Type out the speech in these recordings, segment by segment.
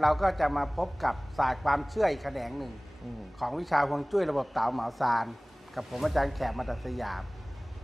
เราก็จะมาพบกับศาสตร์ความเชื่ออีกแขนงหนึ่ง อืม ของวิชาฮวงจุ้ยระบบเต๋าเหมาซาน กับผมอาจารย์แขกมาตัดสยาม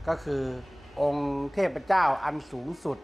ก็คือองค์เทพเจ้าอันสูงสุด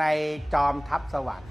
ในจอมทัพสวรรค์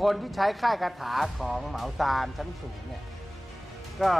คนที่ใช้ค่ายคาถาของเหมาซานชั้นสูงเนี่ย ก็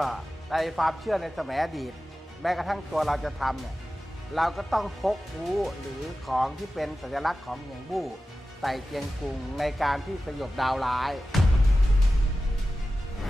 ในความเชื่อในสมัยอดีต แม้กระทั่งตัวเราจะทำเนี่ย เราก็ต้องพกหูหรือของที่เป็นสัญลักษณ์ของเหงียงบู้ ไต่เจียงกุงในการที่สยบดาวร้าย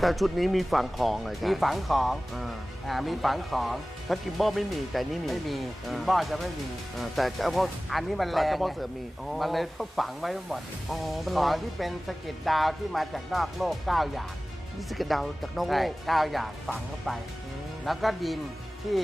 แต่ชุดนี้มีฝังของเลยครับมีฝังของอ่าอ่ามีฝังของถ้ากิมบอลไม่มีแต่นี่มีไม่มีอ่ากิมบอลจะไม่มี อ่าแต่เฉพาะอันนี้มันแรงเฉพาะไงเสือมีอ๋อมันเลยต้องฝังไว้หมดอ๋อมันของเลยที่เป็นสะเก็ดดาวที่มาจากนอกโลก 9 อย่างนี่สกัดดาวจากนอกโลใช่กเก้าอย่างฝังเข้าไป อืมแล้วก็ดินที่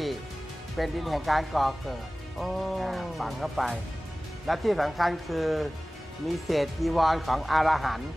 เป็นดินแห่งการก่อเกิด อ๋ออาฝังเข้าไป และที่สำคัญคือ มีเศษจีวรของอรหันต์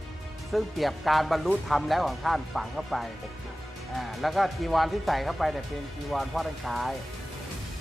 ซึ่งเปรียบการบรรลุธรรมแล้วของท่านฝังเข้าไปอ่าแล้วก็จีวรที่ใส่เข้าไปเนี่ยเป็นจีวรพ่อตังคาย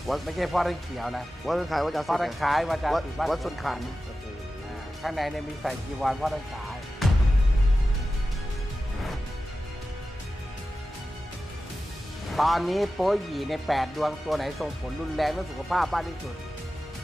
วัดไม่ใช่พ่อตังเขียวนะวัดสุนขายวัดจาพ่อสุตังคายมาจากวัดติบ้านวัดสุนขันสวนอ่าข้างในเนี่ยมีใส่จีวรพ่อตังคายตอนนี้โป้ยหยีใน 8 ดวงตัวไหนส่งผลรุนแรงต่อสุขภาพมากที่สุด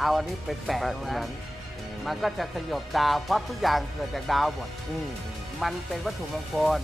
เอาอันนี้ไปแปะแปะตตรรงงนั้นั้นนอื มันก็จะสยบดาวเพราะทุกอย่างเกิดจากดาวหมดอืมอืม มันเป็นวัตถุมงคล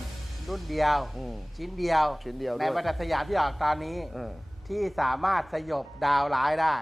รุ่นเดียว อืมชิ้นเดียว ชิ้นเดียวในด้วยบรรดาสยามที่ออกตอนนี้เออที่สามารถสยบดาวร้ายได้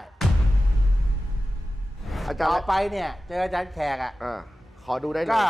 อาจารย์ต่อไปเนี่ย เจออาจารย์แขกอะอ่าขอดูได้เลก็ย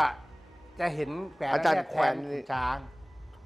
จะเห็นแปะอาจารย์แทนแขวนนี่ ช้าง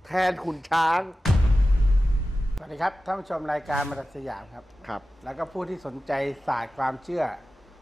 แทนขุนช้างสวัสดีครับท่านผู้ชมรายการมาตัดสยามครับ ครับ แล้วก็ผู้ที่สนใจศาสตร์ความเชื่อ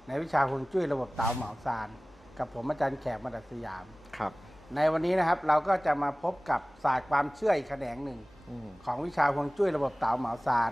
ในวิชาฮวงจุ้ยระบบเต๋าเหมาซาน กับผมอาจารย์แขกมาดัสยาม ครับ ในวันนี้นะครับเราก็จะมาพบกับศาสตร์ความเชื่ออีกแขนงหนึ่ง อืม ของวิชาฮวงจุ้ยระบบเต๋าเหมาซาน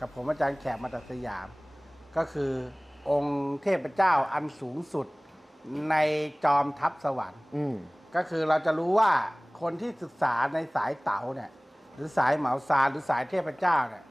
กับผมอาจารย์แขกมาดัสยาม ก็คือองค์เทพเจ้าอันสูงสุดในจอมทัพสวรรค์ อืม ก็คือเราจะรู้ว่าคนที่ศึกษาในสายเต๋าเนี่ยหรือสายเหมาซานหรือสายเทพเจ้าเนี่ย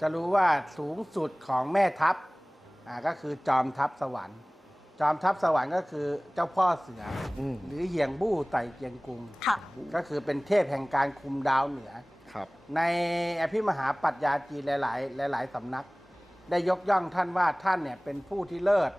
จะรู้ว่าสูงสุดของแม่ทัพอ่า ก็คือจอมทัพสวรรค์จอมทัพสวรรค์ก็คือเจ้าพ่อเสืออืมหรือเหียงบู้ไต่เจียงกุงค่ะ ก็คือเป็นเทพแห่งการคุมดาวเหนือ ครับ ในอภิมหาปรัชญาจีนหลาย ๆ หลาย ๆ สำนัก ได้ยกย่องท่านว่าท่านเนี่ยเป็นผู้ที่เลิศ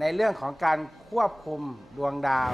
ในเรื่องของการควบคุมดวงดาว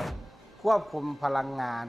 ควบคุมพลังงาน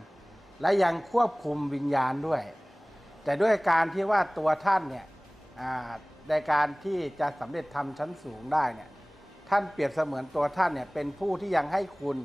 และยังควบคุมวิญญาณด้วย แต่ด้วยการที่ว่าตัวท่านเนี่ยอ่า ในการที่จะสำเร็จทำชั้นสูงได้เนี่ยท่านเปรียบเสมือนตัวท่านเนี่ยเป็นผู้ที่ยังให้คุณ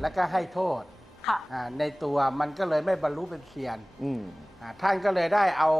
และก็ให้โทษค่ะอ่าในตัวมันก็เลยไม่บรรลุเป็นเซียนอืมอ่าท่านก็เลยได้เอา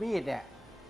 มีดเนี่ย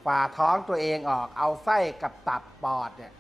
ฝ่าท้องตัวเองออก เอาไส้กับตับปอดเนี่ย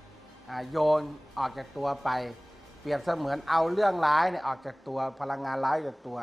อ่าโยนออกจากตัวไป เปรียบเสมือนเอาเรื่องร้ายเนี่ยออกจากตัวพลังงานร้ายจากตัว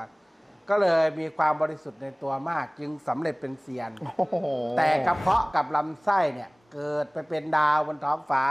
ก็เลยมีความบริสุทธิ์ในตัวมากจึงสำเร็จเป็นเซียนโอ้โหแต่กระเพาะกับลำไส้เนี่ยเกิดไปเป็นดาวบนท้องฟ้า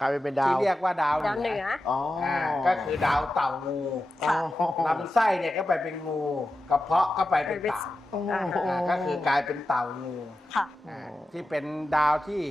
กลายเป็นเป็นดาวที่เรียกว่าดาวดาวเหนืออ๋ออาก็คือดาวเต่างูค่ะ ลำไส้เนี่ยก็ไปเป็นงูกระเพาะก็ไปเป็นเต่าอ๋ออ่าก็คือกลายเป็นเต่างูค่ะ อ่าที่เป็นดาวที่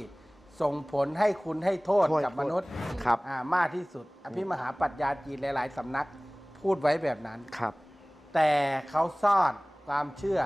ส่งผลให้คุณให้โทษโทษกับมนุษย์ครับ อ่ามากที่สุด อภิมหาปรัชญาจีนหลาย ๆ สำนักพูดไว้แบบนั้น ครับ แต่เขาซ่อนความเชื่อ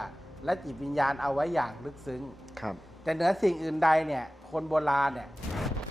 และจิตวิญญาณเอาไว้อย่างลึกซึ้ง ครับ แต่เหนือสิ่งอื่นใดเนี่ย คนโบราณเนี่ย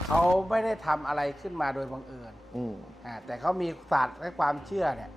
เขาไม่ได้ทำอะไรขึ้นมาโดยบังเอิญอืมอ่าแต่เขามีศาสตร์และความเชื่อเนี่ย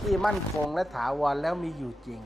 ที่มั่นคงและถาวรแล้วมีอยู่จริง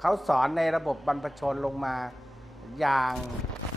เขาสอนในระบบบรรพชนลงมาอย่าง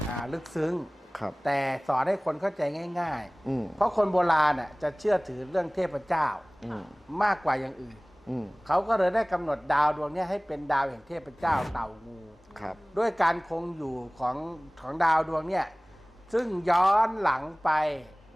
อ่าลึกซึ้ง ครับ แต่สอนให้คนเข้าใจง่ายอืมๆเพราะคนโบราณน่ะจะเชื่อถือเรื่องเทพเจ้าอืมมากกว่าอย่างอื่น อืมเขาก็เลยได้กำหนดดาวดวงเนี้ยให้เป็นดาวแห่งเทพเจ้าเต่างู ครับ ด้วยการคงอยู่ของของดาวดวงเนี่ย ซึ่งย้อนหลังไป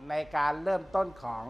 ในการเริ่มต้นของ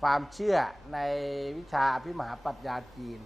ความเชื่อในวิชาอภิมหาปรัชญาจีน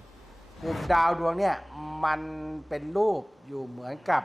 กลุ่มดาวดวงเนี่ยมันเป็นรูปอยู่เหมือนกับ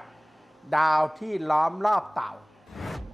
ดาวที่ล้อมรอบเต่า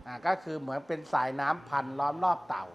อ่าก็คือเหมือนเป็นสายน้ำพันล้อมรอบเต่า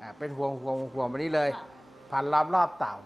อ่าเป็นห่วงห่วงห่วงแบบนี้เลย พันล้อมรอบเต่า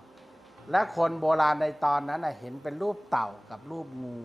และคนโบราณในตอนนั้นเห็นเป็นรูปเต่ากับรูปงู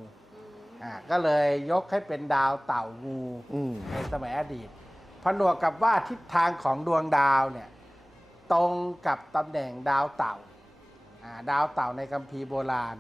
อ่าก็เลยยกให้เป็นดาวเต่างูอืม ในสมัยอดีตผนวกกับว่าทิศทางของดวงดาวเนี่ยตรงกับตำแหน่งดาวเต่าออ่าดาวเต่าในคัมภีร์โบราณ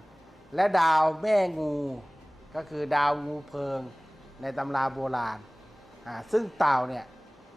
และดาวแม่งูก็คือดาวงูเพิงในตำราโบราณอ่าซึ่งเต่าเนี่ย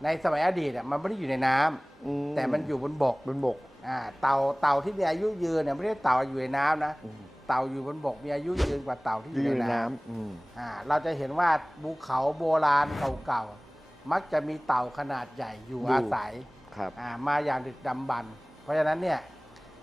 ในสมัยอดีตอะมันไม่ได้อยู่ในน้ำอืแต่มันอยู่บนบก บนบก อ่าเต่าเต่าที่มีอายุยืนเนี่ยไม่ได้เต่าอยู่ในน้ำนะ อืม เต่าอยู่บนบกมีอายุยืนกว่าเต่าที่ออยู่ยู่ในในน้น้ำอืมำอ่าเราจะเห็นว่าภูเขาโบราณเก่าๆมักจะมีเต่าขนาดใหญ่อยู่อาศัยครับอ่ามาอย่างดึกดำบรรพ์เพราะฉะนั้นเนี่ย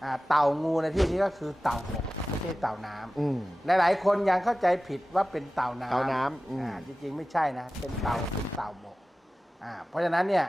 อ่าเต่างูในที่นี้ก็คือเต่าบกไม่ใช่เต่าน้ำอืมหลายๆคนยังเข้าใจผิดว่าเป็นเต่าน้ำเต่าน้ำอืมอ่าจริงๆไม่ใช่นะ เป็นเต่าเป็นเต่าบกอ่าเพราะฉะนั้นเนี่ย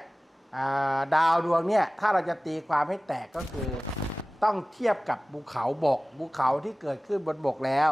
อ่าดาวดวงเนี่ยถ้าเราจะตีความให้แตกก็คือ ต้องเทียบกับภูเขาบกภูเขาที่เกิดขึ้นบนบกแล้ว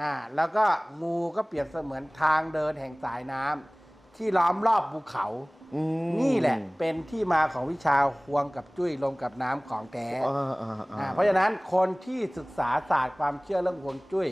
อ่าแล้วก็งูก็เปรียบเสมือนทางเดินแห่งสายน้ำที่ล้อมรอบภูเขาอืมนี่แหละเป็นที่มาของวิชาควงกับจุ้ยลงกับน้ำของแท้อ่าอ่าอ่าอ่าเพราะฉะนั้นคนที่ศึกษาศาสตร์ความเชื่อเรื่องฮวงจุ้ย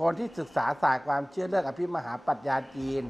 คนที่ศึกษาศาสตร์ความเชื่อเรื่องอภิมหาปรัชญาจีน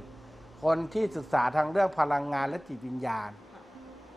คนที่ศึกษาทางเรื่องพลังงานและจิตวิญญาณ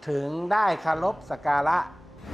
ถึงได้คารพสกการะ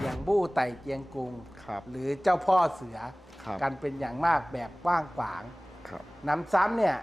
อย่างบู้ไต่เจียงกุง ครับ หรือเจ้าพ่อเสือครับกันเป็นอย่างมากแบบกว้างขวางครับ นำซ้ำเนี่ย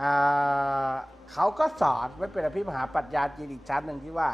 อ่าเขาก็สอนไว้เป็นอภิมหาปรัชญาจีนอีกชั้นหนึ่งที่ว่า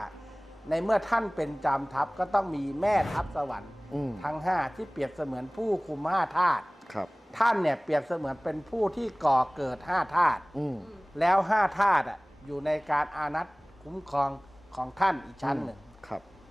ในเมื่อท่านเป็นจอมทัพก็ต้องมีแม่ทัพสวรรค์อืม ทั้งห้าที่เปรียบเสมือนผู้คุมห้าธาตุครับ ท่านเนี่ยเปรียบเสมือนเป็นผู้ที่ก่อเกิดห้าธาตุ อืม แล้วห้าธาตุอะอยู่ในการอานัตคุ้มครองของท่านอีกชั้นหนึ่งครับ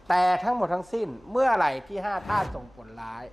แต่ทั้งหมดทั้งสิ้นเมื่อไหร่ที่ห้าธาตุส่งผลร้าย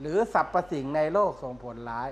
หรือสรรพสิ่งในโลกส่งผลร้าย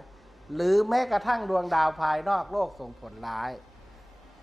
หรือแม้กระทั่งดวงดาวภายนอกโลกส่งผลร้าย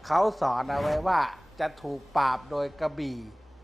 เขาสอนเอาไว้ว่าจะถูกปราบโดยกระบี่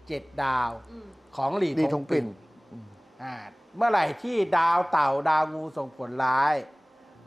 เจ็ดดาวอืมของหลีดีททงงปิ่ปิ่นนอืมอ่าเมื่อไหร่ที่ดาวเต่าดาวงูส่งผลร้าย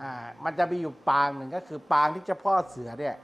อ่ามันจะมีอยู่ปางหนึ่งก็คือปางที่เจ้าพ่อเสือเนี่ย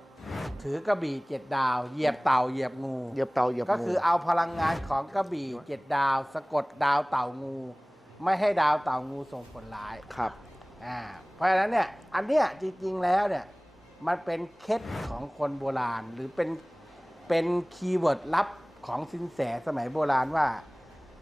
ถือกระบี่เจ็ดดาว เหยียบเต่าเหยียบงู เหยียบเตาเหยียบก็คืองูเอาพลังงานของกระบี่เจ็ดดาว สะกดดาวเต่างู ไม่ให้ดาวเต่างูส่งผลร้ายครับ อ่าเพราะฉะนั้นเนี่ยอันเนี้ยจริงๆแล้วเนี่ยมันเป็นเคล็ดของคนโบราณ หรือเป็นเป็นคีย์เวิร์ดลับของสินแสสมัยโบราณว่า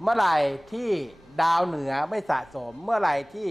เมื่อไหร่ที่ดาวเหนือไม่สะสม เมื่อไหร่ที่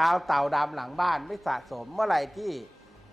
ดาวเต่าดำหลังบ้านไม่สะสม เมื่อไหร่ที่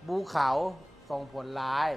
ภูเขา ส่งผลร้าย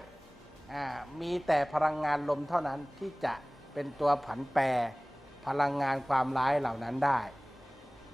อ่ามีแต่พลังงานลมเท่านั้นที่จะเป็นตัวผันแปรพลังงานความร้ายเหล่านั้นได้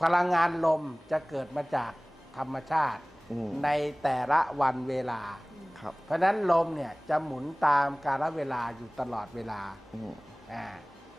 พลังงานลมจะเกิดมาจากธรรมชาติอืมในแต่ละวันเวลาครับเพราะฉะนั้นลมเนี่ยจะหมุนตามกาลเวลาอยู่ตลอดเวลาอืมอ่า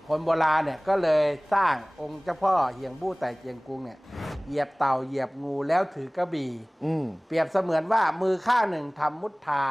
คนโบราณเนี่ยก็เลยสร้างองค์เจ้าพ่อเฮียงบู้ไต่เจียงกุงเนี่ยเหยียบเต่าเหยียบงูแล้วถือกระบี่อืมเปรียบเสมือนว่ามือข้างหนึ่งทำมุทธา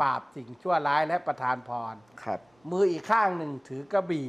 ปราบสิ่งชั่วร้ายและประทานพร ครับ มืออีกข้างหนึ่งถือกระบี่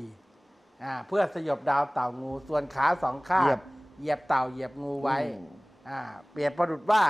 อ่าเพื่อสยบดาวเต่างู ส่วนขาสองข้างเหยียบเหยียบเต่าเหยียบงูไว้อืม อ่าเปรียบประดุดว่า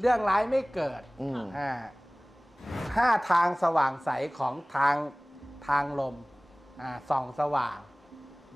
เรื่องร้ายไม่เกิดอืม อ่าห้าทางสว่างใสของทางทางลม อ่าส่องสว่าง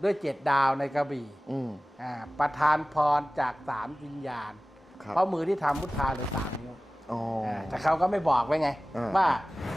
ด้วยเจ็ดดาวในกระบี่อืมอ่าประทานพรจากสามวิญญาณ ครับเพราะมือที่ทำมุทาเลยสามนิ้วอ๋ออาแต่เขาก็ไม่บอกไว้ไงอ่าว่า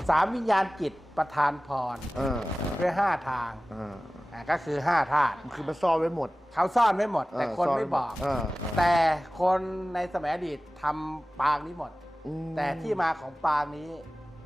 สามวิญญาณจิตประทานพรเออเออด้วยห้าทางเอออ่าก็คือห้าธาตุคือมันซ่อนไว้หมดเขาซ่อนไว้หมด แต่เออคนซ่ไม่บอกเออเออแต่คนในสมัยอดีตทำปางนี้หมดอืมแต่ที่มาของปางนี้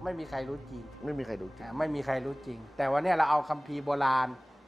ไม่มีใครรู้จริงไม่มีใครดูจริงอ่าไม่มีใครรู้จริง แต่วันนี้เราเอาคัมภีร์โบราณ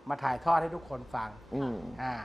มาถ่ายทอดให้ทุกคนฟัง อืมอ่า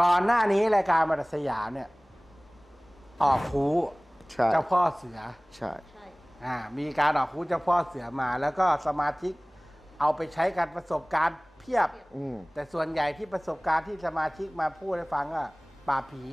ก่อนหน้านี้รายการมาตัดสยามเนี่ย ออกคูใช่เจ้าพ่อเสือ ใช่ ใช่ อ่า มีการออกคูเจ้าพ่อเสือมา แล้วก็สมาชิกเอาไปใช้กันประสบการณ์เพียบ อืมแต่ส่วนใหญ่ที่ประสบการณ์ที่สมาชิกมาพูดให้ฟังก็ป่าบผี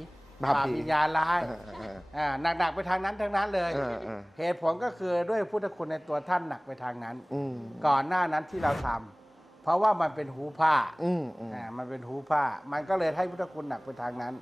ปราบผีวิญญาณร้ายเออเอออ่าหนักๆไปทางนั้นทั้งนั้นเลยเออเออเหตุผลก็คือด้วยพุทธคุณในตัวท่านหนักไปทางนั้น อืมก่อนหน้านั้นที่เราทำเพราะว่ามันเป็นหูผ้าอืมอืมอ่ามันเป็นหูผ้า มันก็เลยให้พุทธคุณหนักไปทางนั้น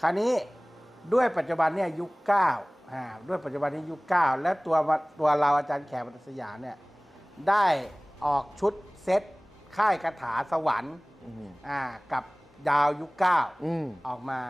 คราวนี้ด้วยปัจจุบันเนี่ยยุคเก้าอ่าด้วยปัจจุบันนี้ยุคเก้าและตัววะตัวเราอาจารย์แขกวัตสยามเนี่ยได้ออกชุดเซตค่ายคาถาสวรรค์อืมอ่ากับดาวยุคเก้า อืมออกมา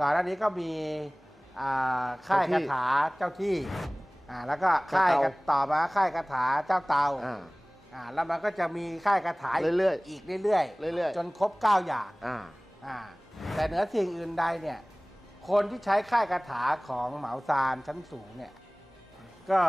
ก่อนหน้านี้ก็มีอ่าค่ายเจ้าที่คาถาเจ้าที่อ่าแล้วก็ค่ายเจ้าเตากันต่อมาค่ายคาถาเจ้าเตาอ่า อ่าแล้วมันก็จะมีค่ายคาถาเรื่อยๆอีกเรื่อยเรื่อยๆ จนครบ 9 อย่างอ่า อ่าแต่เหนือสิ่งอื่นใดเนี่ยคนที่ใช้ค่ายคาถาของเหมาซานชั้นสูงเนี่ยก็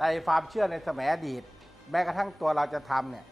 ในความเชื่อในสมัยอดีต แม้กระทั่งตัวเราจะทำเนี่ย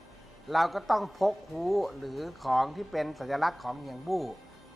เราก็ต้องพกฮูหรือของที่เป็นสัญลักษณ์ของเฮียงบู้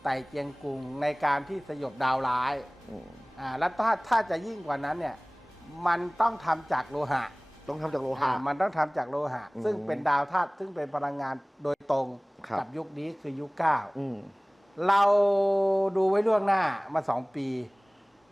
ไต่เจียงกุงในการที่สยบดาวร้ายอืมอ่าแล้วถ้าถ้าจะยิ่งกว่านั้นเนี่ยมันต้องทำจากโลหะต้องทำจากโลหะ อ่ามันต้องทำจากโลหะ อืมซึ่งเป็นดาวธาตุซึ่งเป็นพลังงานโดยตรงครับ กับยุคนี้คือยุคเก้า อืม เราดูไว้ล่วงหน้ามาสองปี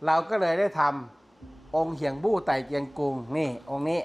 เราก็เลยได้ทำองค์เหียงบู้ไต่เจียงกุงนี่องค์นี้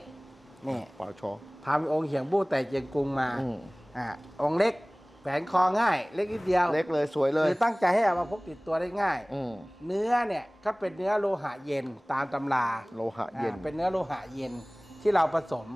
นี่ปล่อยชอทำองค์เหียงบู้ไต่เจียงกุงมาอืมอ่าองค์เล็ก แผนคอง่าย เล็กนิดเดียวเล็กเลยสวยเลยคือตั้งใจให้เอามาพกติดตัวได้ง่าย อืมเนื้อเนี่ยก็เป็นเนื้อโลหะเย็นตามตำราโลหะเย็น อ่าเป็นเนื้อโลหะเย็นที่เราผสม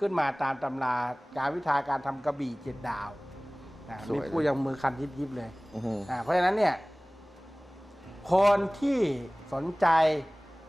ขึ้นมาตามตำราการวิชาการทำกระบี่เจ็ดดาวอ่าสวยมีผู้ยังมือคันยิบยิบๆเลยอื้อหืออ่าเพราะฉะนั้นเนี่ย คนที่สนใจ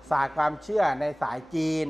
ศาสตร์ความเชื่อในสายจีน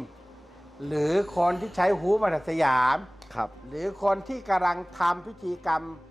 หรือคนที่ใช้หูมาตรสยาม ครับ หรือคนที่กำลังทำพิธีกรรมอ่า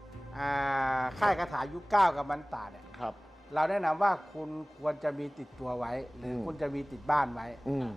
ค่ายคาถายุคเก้ากับมันตาเนี่ยครับเราแนะนำว่าคุณควรจะมีติดตัวไว้ หรืออมคุณจะมีติดบ้านไว้อืม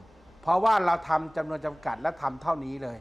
เพราะว่าเราทำจำนวนจำกัดและทำเท่านี้เลย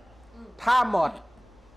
ถ้าหมด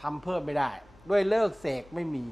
ทำเพิ่มไม่ได้ ด้วยเลิกเสกไม่มี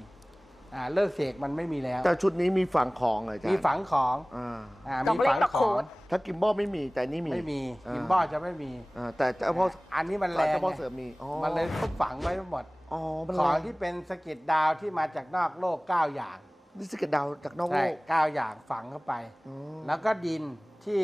อ่าเลิกเสกมันไม่มีแล้ว แต่ชุดนี้มีฝังของเหรออาจารย์มีฝังของอ่าอ่าดอมีกเล็กฝังดอกขโของนถ้ากิมบอลไม่มีแต่นี่มีไม่มีอ่ากินบ้อจะไม่มีอ่าแต่เจ้าพ่ออันนี้มันแรเจ้างพ่อไงเสริมมีอ๋อมันเลยต้องฝังไว้หมด อ๋อมันของแรงที่เป็นสะเก็ดดาวที่มาจากนอกโลกเก้าอย่างนี่สเก็ตดาวจากนอกโลใช่กเก้าอย่างฝังเข้าไปอ๋อแล้วก็ดินที่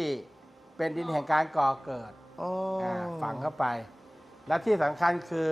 เป็นดินแห่งการก่อเกิดอ๋ออาฝังเข้าไป และที่สำคัญคือ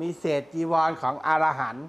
มีเศษจีวรของอรหันต์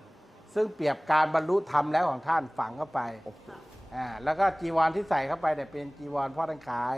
ซึ่งเปรียบการบรรลุธรรมแล้วของท่านฝังเข้าไปโอ้โหอ่าแล้วก็จีวรที่ใส่เข้าไปเนี่ยเป็นจีวรพ่อท่านคล้าย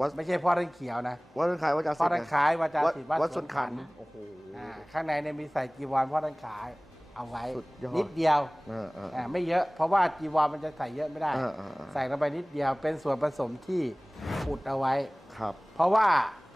วัดไม่ใช่พ่อท่านเขียวนะวัดต้นขายวัดจ่าพ่อสิท่านคล้ายวาจาวัดศิษย์วัวัดดสสวนวนขัขันนโอ้โห อ่าข้างในเนี่ยมีใส่จีวรพ่อท่านคล้ายเอาไว้สุดยอด นิดเดียวเออเออ อ่าไม่เยอะเพราะว่าจีวรมันจะใส่เยอะไม่ได้ เออเออเออ ใส่ลงไปนิดเดียวเป็นส่วนผสมที่อุดเอาไว้ ครับเพราะว่า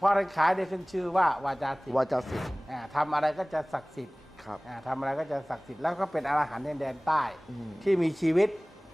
พ่อท่านคล้ายได้ขึ้นชื่อว่าวาจาศิษวัดย์จ่าสิทธิ์อ่าทำอะไรก็จะศักดิ์สิทธิ์ครับ อ่าทำอะไรก็จะศักดิ์สิทธิ์แล้วก็เป็นอรหันต์ในแดนใต้อืม ที่มีชีวิต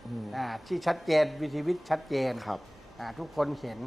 อืมอ่าที่ชัดเจนมีชีวิตชัดเจน ครับ อ่าทุกคนเห็น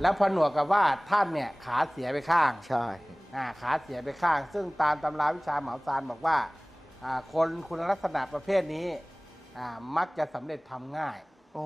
แล้วผนวกกับว่าท่านเนี่ยขาเสียไปข้างใช่ อ่าขาเสียไปข้าง ซึ่งตามตำราวิชาเหมาซานบอกว่าอ่าคนคุณลักษณะประเภทนี้อ่ามักจะสำเร็จทำง่ายอ๋อ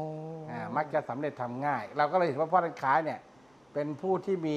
ออ่ามักจะสำเร็จทำง่าย เราก็เลยเห็นว่าพ่อท่านคล้ายเนี่ยเป็นผู้ที่มี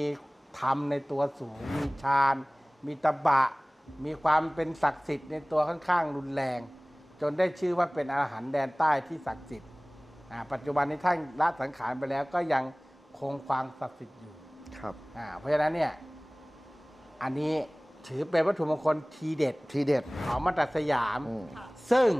ธรรมในตัวสูง มีฌานมีตบะ มีความเป็นศักดิ์สิทธิ์ในตัวค่อนข้างรุนแรง จนได้ชื่อว่าเป็นอาหารแดนใต้ที่ศักดิ์สิทธิ์อ่าปัจจุบันนี้ท่านละสังขารไปแล้วก็ยังค งความศักดิ์สิทธิ์อยู่ครับอ่าเพราะฉะนั้นเนี่ย อันนี้ถือเป็นวัตถุมงคลทีเด็ดทีเด็ดของมาตรสยาม อืมซึ่ง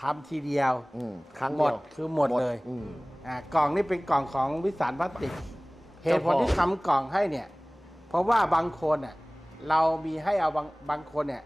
ทำทีเดียว อืมครั้งหมเดีดยวคือหมดเลย อืม อ่ากล่องนี่เป็นกล่องของวิสารพลาสติก เหตุผลเจ้าพ่อที่ทำกล่องให้เนี่ย เพราะว่าบางคนอะเรามีให้เอาบางบางคนเนี่ย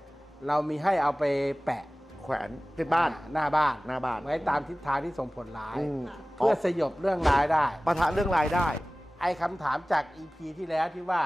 เรามีให้เอาไปแปะแขวนที่บ้านอ่หน้าบ้านหน้าบ้าน ไว้ตามทิศทางที่ส่งผลร้าย อืมเพื่อสยบเรื่องร้ายได้ ปะทะเรื่องรายได้ ไอ้คำถามจากอีพีที่แล้วที่ว่า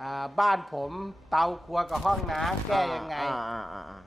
อ่าบ้านผมเตาครัวกับห้องน้ำแก้ยังไง อ่าอ่าอ่าอ่า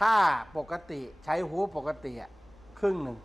ถ้าปกติใช้ฮูปกติอะครึ่งหนึ่ง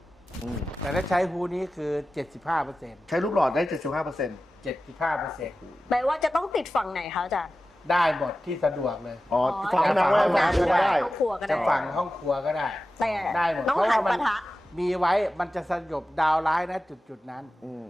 อืมแต่ถ้าใช้ฮูนี้คือ 75เปอร์เซ็นต์ใช้ลูกหลอดได้ 75เปอร์เซ็นต์75เปอร์เซ็นต์แปลว่าจะต้องติดฝั่งไหนคะอาจารย์ ได้หมดที่สะดวกเลย อ๋ออ๋อ ฝังน้ำไว้จะฝังน้ำก็ได้ได้ ครอบครัวก็จะได้ฝังห้องครัวก็ได้ แต่ได้หมดต้องเพราะหัว่านมันปะทะ มีไว้มันจะสยบดาวร้ายนะจุดจุดๆนั้น อืม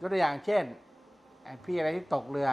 ยกตัวอย่างเช่น ไอ้พี่อะไรที่ตกเรือ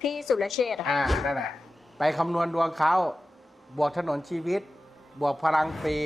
พี่สุรเชษฐ์อะอ่านั่นแหละไปคำนวณดวงเขาบวกถนนชีวิต บวกพลังปี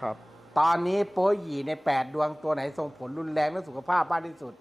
ครับ ตอนนี้โป้หยีใน 8 ดวงตัวไหนส่งผลรุนแรงและสุขภาพมากที่สุด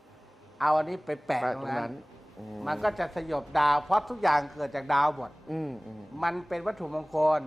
เอาอันนี้ไปแปะแปะตตรรงงนั้นั้นนอืมันก็จะสยบดาว เพราะทุกอย่างเกิดจากดาวหมด อืมอืม มันเป็นวัตถุมงคล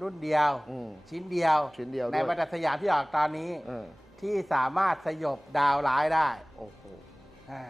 รุ่นเดียว อืมชิ้นเดียว ชิ้นเดียวในด้วยบรรดาสยามที่ออกตอนนี้ เออที่สามารถสยบดาวร้ายได้โอ้โห อ่า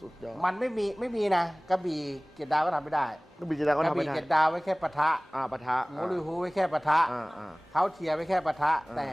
สุดยอดมันไม่มีไม่มีนะกระบี่เกียรติดาวก็ทำไม่ได้ก็บิจดาก็กระทำไม่บี่ได้เกียรติดาวไว้แค่ปะทะอ่าปะทะหมูลือฮูไว้แค่ปะทะอ่าอ่า เท้าเทียไว้แค่ปะทะ อ่า แต่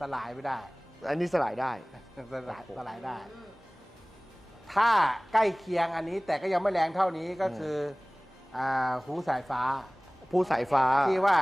สลายไม่ได้ อันนี้สลายได้ สลายโอ้โห สลายได้ถ้าใกล้เคียงอันนี้แต่ก็ยังไม่แรงเท่านี้ก็คืออ่าหูสายฟ้า ผู้สายฟ้า ที่ว่า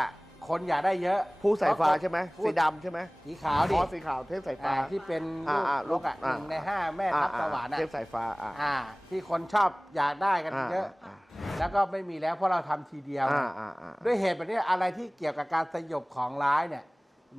คนอยากได้เยอะผู้สายฟ้าใช่ไหมผู้สีดำใช่ไหมสีขาวดิอ๋อสีขาวเทพสายฟ้า อ่าที่เป็นลูกอ่าอ่าลูกอะอ่าหนึ่งในห้าแม่ทัพสวรรค์อ่าอะเทพสายฟ้าอ่า อ่า ที่คนชอบอยากได้กันอ่าเยอะ อ่า แล้วก็ไม่มีแล้วเพราะเราทำทีเดียว อ่าอ่าอ่า ด้วยเหตุแบบนี้อะไรที่เกี่ยวกับการสยบของร้ายเนี่ย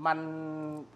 มัน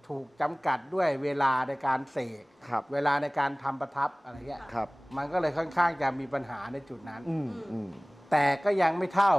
ถูกจำกัดด้วยเวลาในการเสกครับ เวลาในการทำประทับอะไรเงี้ยครับ มันก็เลยค่อนข้างจะมีปัญหาในจุดนั้น อืมอืมแต่ก็ยังไม่เท่า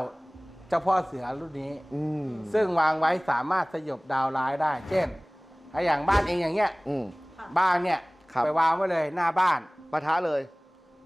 เจ้าพ่อเสือรุ่นนี้ อืมซึ่งวางไว้สามารถสยบดาวร้ายได้ เช่นถ้าอย่างบ้านเองอย่างเงี้ย อืม บ้านเนี่ยครับ ไปวางไว้เลยหน้าบ้าน ปะทะเลย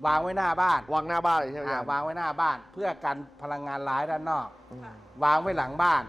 วางไว้หน้าบ้านวางหน้าบ้านเลยใช่ไหมอ่าอาจารย์วางไว้หน้าบ้าน เพื่อกันพลังงานร้ายด้านนอก อืมวางไว้หลังบ้าน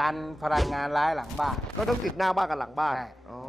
กันพลังงานร้ายหลังบ้าน ก็ต้องติดหน้าบ้านกับหลังบ้านใช่ อ๋อ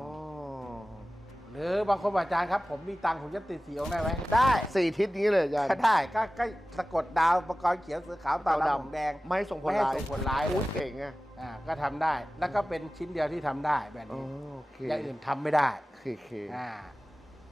หรือบางคนบอกอาจารย์ครับ ผมมีตังค์ผมจะติดสีองค์ได้ไหมได้สี่ทิศนี้เลยอาจารย์ ก็ได้ก็ก็สะกดดาวประกรณ์เขียวเสือขาวตาดดำหงแดงไม่ส่งผลไม่ให้ร้ายส่งผลร้ายเลโอ้ยยเก่งไงอ่าก็ทำได้ แล้วก็เป็นชิ้นเดียวที่ทำได้แบบอ๋อนี้โอเคอย่างอื่นทำไม่ได้โอเคโอเคอ่า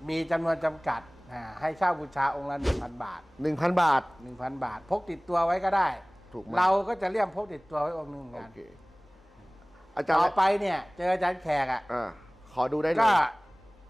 มีจำนวนจำกัดอ่าให้เช่าบูชาองค์ละหนึ่งพันบาทหนึ่งพันบาท หนึ่งพันบาท พกติดตัวไว้ก็ได้ ถูกไหมเราก็จะเลี่ยมพกติดตัวไว้องค์หนึ่งเหมือนโอกันเคอาจารย์ต่อไปเนี่ย เจออาจารย์แขกอะ อ่าขอดูได้เลก็ย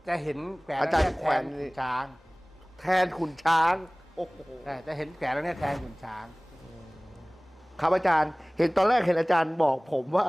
จะเห็นแขวนอาจารย์ล้วเยแขวนทนี่ขุนช้างแทนขุนช้างโอ้โหใช่จะเห็นแขวนแล้วเนี่ยแทนขุนช้าง ครับอาจารย์ เห็นตอนแรกเห็นอาจารย์บอกผมว่า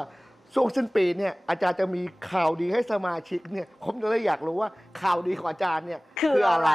ช่วงสิ้นปีเนี่ยอาจารย์จะมีข่าวดีให้สมาชิกเนี่ย ผมจะเลยอยากรู้ว่าข่าวดีของอาจารย์เนี่ยคืออะไร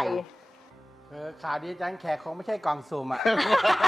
เออข่าวดีอาจารย์แขกคงไม่ใช่กล่องสุ่มอะ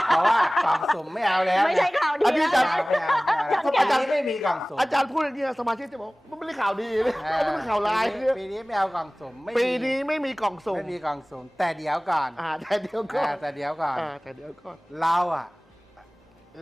เพราะว่ากล่องสุ่มไม่เอาแล้วไม่ใช่ข่าวดีอันนี้แล้วอาจารย์นะไม่เอาไม่เอาแล้วอาจารย์ปีนี้ไม่มีกล่องสุ่มอาจารย์พูดอย่างนี้สมาชิกจะบอกมันไม่ได้ข่าวดีเลยมันเป็นข่าวร้ายปีเนี่ยปีนี้ไม่เอากล่องสุ่มไม่มีปีนี้ไม่มีกล่องสุ่มไม่มีกล่องสุ่มแต่เดี๋ยวก่อนอ่าแต่เดี๋ยวก่ออ่านแต่เดี๋ยวก่อนอ่าแต่เดี๋ยวก่อนเราอะ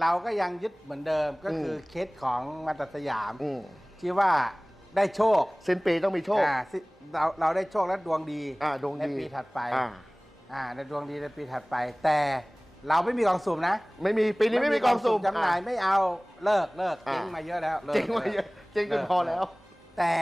เราก็ยังยึดเหมือนเดิมก็คืออมเคสของมาตรสยามอืมที่ว่าได้โชคสิ้นปีต้องมีโชคอ่าสิเราเราได้โชคและดวงดีอ่าดวงในดีปีถัดไป อ่าอ่าในดวงดีในปีถัดไป แต่เราไม่มีกล่องสุ่มนะไม่มีปีนี้ไม่มีกล่องสุ่มจำหน่ายไม่เอาเลิกเลิกอ่าเจ๊งมาเยอะแล้วลิกเจ๊งมาเยอะเจ๊งจนพอแล้วแต่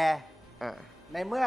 อ่าในเมื่อ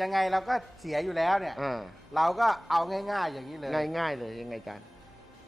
ยังไงเราก็เสียอยู่แล้วเนี่ย อ่าเราก็เอาง่าย ๆ อย่างนี้เลย ง่ายๆเลยยังไงอาจารย์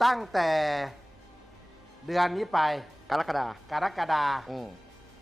ตั้งแต่เดือนนี้ไปกรกฎากรกฎาอืม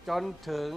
จนถึง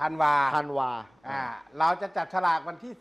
ธันวาธันวาอ่าเราจะจับฉลากวันที่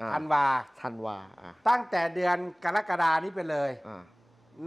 อ่า30ธันวา ธันวาอ่าตั้งแต่เดือนกรกฎานี้ไปเลย อ่า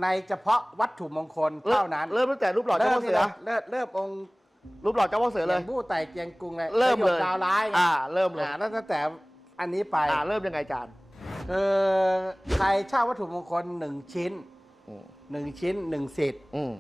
ในเฉพาะวัตถุมงคลเท่านั้นเริ่มตั้งแต่รูปหล่อเจ้าพ่อเสือ เริ่มเริ่มองค์รูปหล่อเจ้าพ่อเสือเลยเจียงผู้ไต่เจียงกรุงเลยเริ่มเลย สยบดาวร้ายไงอ่า เริ่มเลยอ่าแล้วตั้งแต่อันนี้ไปอ่าเริ่มยังไงอาจารย์คือใครเช่าวัตถุมงคลหนึ่งชิ้นอืมหนึ่งชิ้นหนึ่งสิทธิ์อืม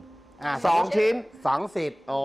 อ่าสองชิ้น สองสิทธิ์อ๋อ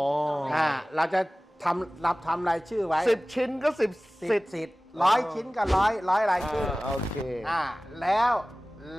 อ่าเราจะทำรับทำรายชื่อไว้สิบชิ้นก็สิบสิสิบบสิทธิ์ ร้อยชิ้นกับร้อยร้อยรายชื่ออ่าโอเค อ่าแล้ว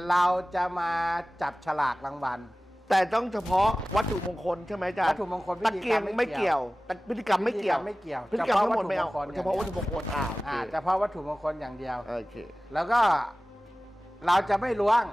เราจะมาจับฉลากรางวัล แต่ต้องเฉพาะวัตถุมงคลใช่ไหมอาจารย์วัตถุมงคลตะเกียงไม่เกี่ยวแต่พฤติกรรมไม่เกี่ยวไม่เกี่ยวพฤติกรรมทั้งหมดไม่เอาเฉเฉพาะพาะวัวัตตถุถุมมงงคคลลอ่าโอเคอ่าเฉพาะวัตถุมงคลอย่างเดียว โอเค แล้วก็เราจะไม่ล้วง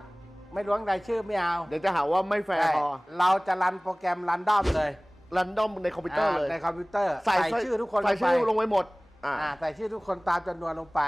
ไม่ล้วงรายชื่อไม่เอาเดี๋ยวจะหาว่าไม่แฟร์ใช่พอเราจะรันโปรแกรมรันดอมเลยรันดอมในคอมพิวเตอร์เลยาในคอมพิวเตอร์ใส่ใส่ชื่อทุกคนใส่ลงไปชื่อลงไปหมด อ่า อ่าใส่ชื่อทุกคนตามจำนวนลงไป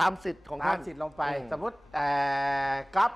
ตามสิทธิ์ของตาท่ามนสิทธิ์ลงไป อืมสมมติเอ่อก๊อป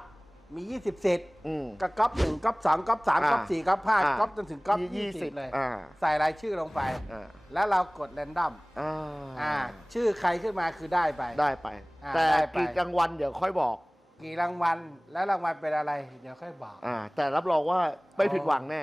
มี 20สิทธิ์อืม ก็ก๊อปหนึ่งก๊อปสองก๊อปสามอ่าก๊อปสี่ก๊อปห้าอ่าก๊อปจนถึงก๊อปยี่ยี่สิสิบบเลย อ่า ใส่รายชื่อลงไป อ่าแล้วเรากดแรนดอมอ่าอ่า ชื่อใครขึ้นมาคือได้ไป ได้ไป อ่าแต่ได้ไป กี่รางวัลเดี๋ยวค่อยบอก กี่รางวัลแล้วรางวัลเป็นอะไร เดี๋ยวค่อยบอก อ่า แต่รับรองว่าไม่ผิดหวังแน่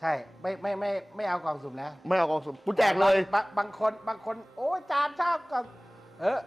ใช่ไม่ไม่ไม่ไม่เอากล่องสุ่มนะไม่เอากองสุ่มกูแจกเลยบางบางคนบางคนโอ้ยจานชอบกล่องเออ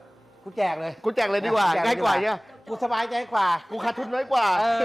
กูแจกเลยกูแจกเลยดีกว่าแจกเลยง่ายกว่าดีกว่าเนี่ยกูสบายใจกว่า กูขาดทุนน้อยกว่าเออ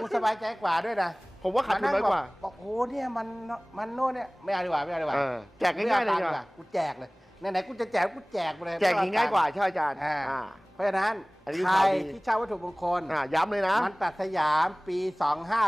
กูสบายใจกว่าด้วยนะผมว่าขาดทุนน้อยกว่าบอกโอ้โหเนี่ยมันมันโน่นเนี่ยไม่เอาดีกว่าไม่เอาดีกว่าเออแจกง่ายๆเลยไม่ดีอกตังค์ว่ากูแจกเลยไหนๆกูจะแจกกูแจกไปเลยแจกง่ายกว่าใช่ไหมอาจารย์อ่าอ่า เพราะฉะนั้นอันนี้คือใครข่าวดี ที่เช่าวัตถุมงคล อ่าย้ำเลยนะมันตัดสยามปี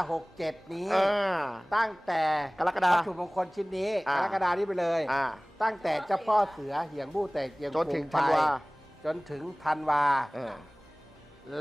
2567 นี้ อ่า ตั้งแต่กรกฎาวัตถุมงคลชิ้นนี้อ่ากรกฎานี้ไปเลย อ่า ตั้งแต่เจ้าพ่อเสือเหียงบู้แต่เกียงจนถึงกรุธันวาไปจนถึงธันวา เออ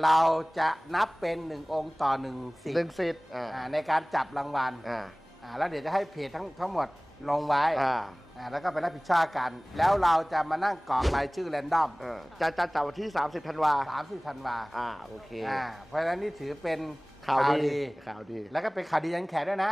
เราจะนับเป็นหนึ่งองค์ต่อหนึ่งสิทหนึ่งธิ์สิทธิ์อ่าอ่าในการจับรางวัล อ่า อ่าแล้วเดี๋ยวจะให้เพจทั้งทั้งหมดลงไว้อ่าอ่าแล้วก็ไปรับผิดชอบกัน แล้วเราจะมานั่งกรอกรายชื่อแรนดอมเออจะจะจัดวันที่ 30ธันวา30ธันวาอ่าโอเค อ่าเพราะฉะนั้นนี่ถือเป็นข่าวดีข่าวดี แล้วก็เป็นข่าวดียันแขกด้วยนะ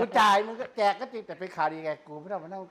กูจ่ายมึงก็แจกก็จริงแต่เป็นข่าวดีไงกูไม่ต้องมานั่ง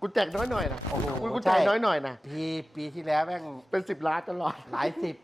กูแจกน้อยหน่อยนะโอ้โหกูกูใช่ แจกน้อยหน่อยนะ ปีปีที่แล้วแม่งเป็นสิบล้านตลอด หลายสิบ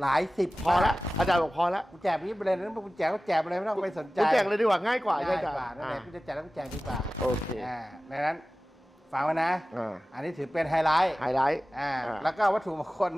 หลายสิบพอละอาจารย์บอกพอละกูแจกนี้ไปเลยนะกูแจกก็แจกไปเลยไม่ต้องไปสนใจกูแจกเลยดีกว่าง่ายกว่าใช่ง่ายไหมอาจารกว่าย์นั่นแหละอ่ากูจะแจกแล้วกูแจกดีกว่าโอเคอ่าดังนั้นฟังไว้นะอ่าอันนี้ถือเป็นไฮไลท์ไฮไลท์อ่าอ่าแล้วก็วัตถุมงคล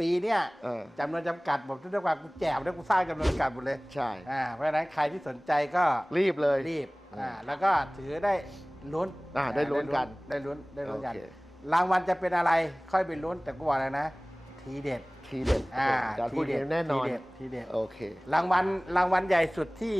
ปีเนี่ยเออจำนวนจำกัดบอกทุกว่ากูแจกแล้วกูสร้างจำนวนจำกัดหมดเลยใช่อ่าเพราะฉะนั้นใครที่สนใจก็รีบเลยรีบอ่าแล้วก็ถือได้ลุ้นอ่าได้ลุ้นกันได้ลุ้นได้ลุ้นกันโอเครางวัลจะเป็นอะไรค่อยไปลุ้นแต่กูบอกเลยนะ ทีเด็ด ทีเด็ดอ่าอาจารย์ทีพูดเด็ดแน่นอนทีเด็ดทีเด็ดโอเค รางวัลรางวัลใหญ่สุดที่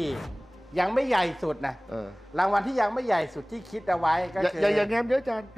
ยังไม่ใหญ่สุดนะเออรางวัลที่ยังไม่ใหญ่สุดที่คิดเอาไว้ก็อย่าคืออย่าอย่าแง้มเยอะอาจารย์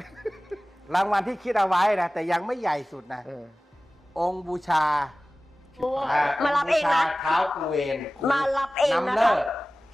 รางวัลที่คิดเอาไว้นะแต่ยังไม่ใหญ่สุดนะเออองค์บูชาชิบหายอ่มารับเองนะบูชาเท้ากูเวนมารับเองนะนำคะเลิก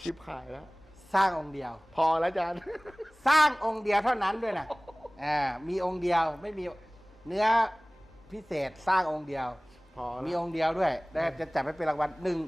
ชิบหายแล้ว สร้างองค์เดียว พอแล้วอาจารย์สร้างองค์เดียวเท่านั้นด้วยนะอ่ามีองค์เดียวไม่มีเนื้อ พิเศษสร้างองค์เดียว พอมีแล้วองค์เดียวด้วยแล้วจะจัดให้เป็นรางวัลหนึ่ง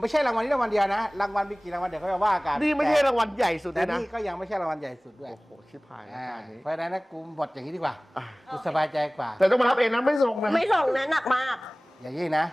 ไม่ใช่รางวัลนี้รางวัลเดียวนะ รางวัลมีกี่รางวัลเดี๋ยวเขาจะว่ากันนี่ไม่ใช่รางวัลใหญ่สุดเลแต่ยนะนี่ก็ยังไม่ใช่รางวัลใหญ่สุดด้วยโอ้โหชิบหายแล้วอ่าอันนี้เพราะฉะนั้นนะกูหมดอย่างนี้ดีกว่าอะกูสบายใจกว่า แต่ต้องมารับเองนะไม่ส่งนะไม่ส่งนะหนักมาก อย่างนี้นะ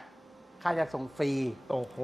ค่าจะส่งฟรี โอ้โห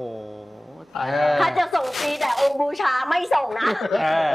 ตายเออถ้าจะส่งฟรีแต่องค์บูชาไม่ส่งนะเออ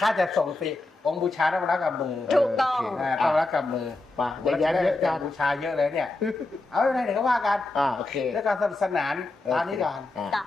ค่าจะส่งฟรี องค์บูชาต้องรับกับมือถูกต้องโเคอ่าต้องรับกับมือป่ะอย่าแย้มเยอะอาจารย์บูชาเยอะเลยเนี่ย เอาไม่เป็นไรเดี๋ยวก็ว่ากัน อ่าโอเค แล้วการสนุกสนานตามนี้ก่อนอ่าจ้ะ